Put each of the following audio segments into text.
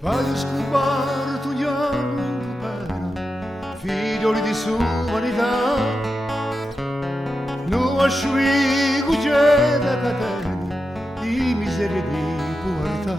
Voglio scubare tu gnamo in pena, figlioli di sua sumanità. Non asciughi cucina da catena, di miseria e di povertà.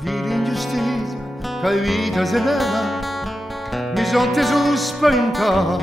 Di l'ingiustizia, che vita se leva, mi son teso spaventà.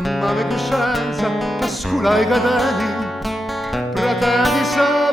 Ma mi coscienza, la scuola e cateni, pratati sai.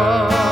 love.